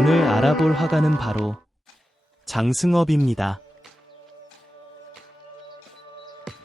오늘 알아볼 화가는 바로 장승업입니다.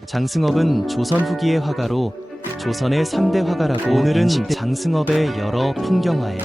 장승업은 조선 후기의 화가로 조선의 3대 화가라고 오늘은 장승업의 여러 풍경화에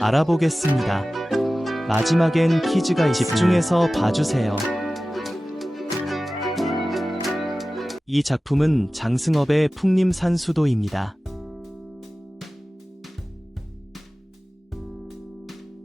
알아보겠습니다. 마지막엔 퀴즈가 집중해서 봐주세요. 이 작품은 장승업의 풍림산 수도입니다.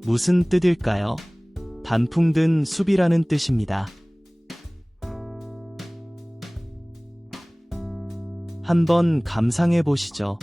무슨 뜻일까요? 단풍 든 숲이라는 뜻입니다. 한번 감상해 보시죠.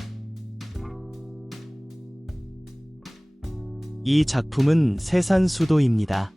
이 작품은 세산 수도입니다.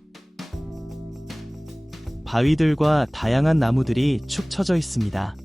바위들과 다양한 나무들이 축 처져 있습니다.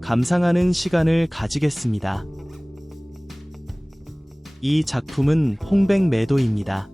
감상하는 시간을 가지겠습니다. 이 작품은 홍백매도입니다.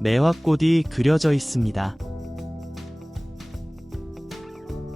매화꽃이 그려져 있습니다.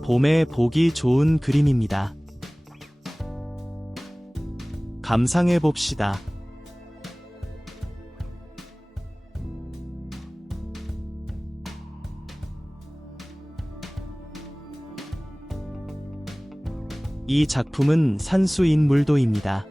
봄에 보기 좋은 그림입니다. 감상해 봅시다. 이 작품은 산수인물도입니다.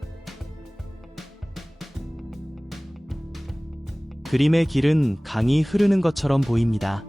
그림의 길은 강이 흐르는 것처럼 보입니다.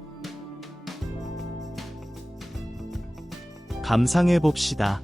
감상해 봅시다.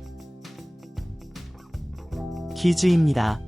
퀴즈입니다.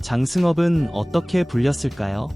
장승업은 어떻게 불렸을까요?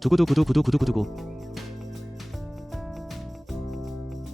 두구두구두구두구두구두구.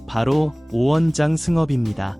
바로 오원장 승업입니다.